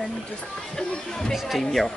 and then just Steam yacht.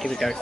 Here we go.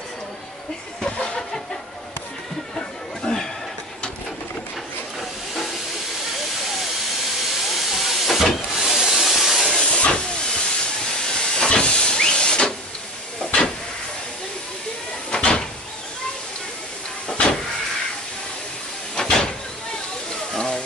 Oh,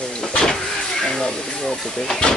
I love the water bit.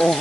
Oh,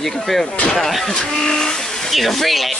you can feel that. Ah. You can feel it.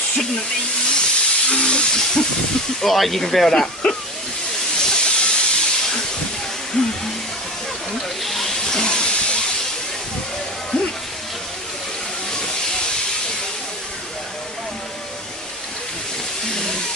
Oh, you can feel that.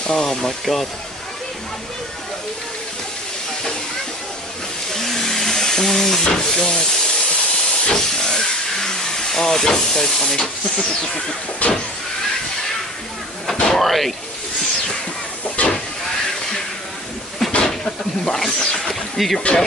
Oh my god. Oh this is so funny. Man, you can feel.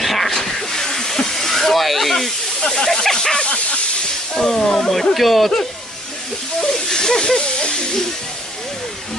Oh my god.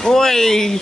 Oi!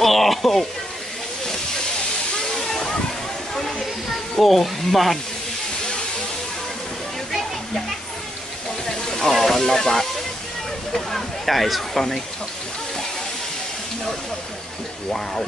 Oh! Oh man! Oh, I love that. That is funny. Wow.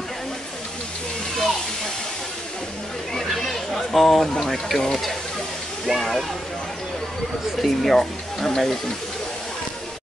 Oh my god. Wow. Steam yacht. Amazing.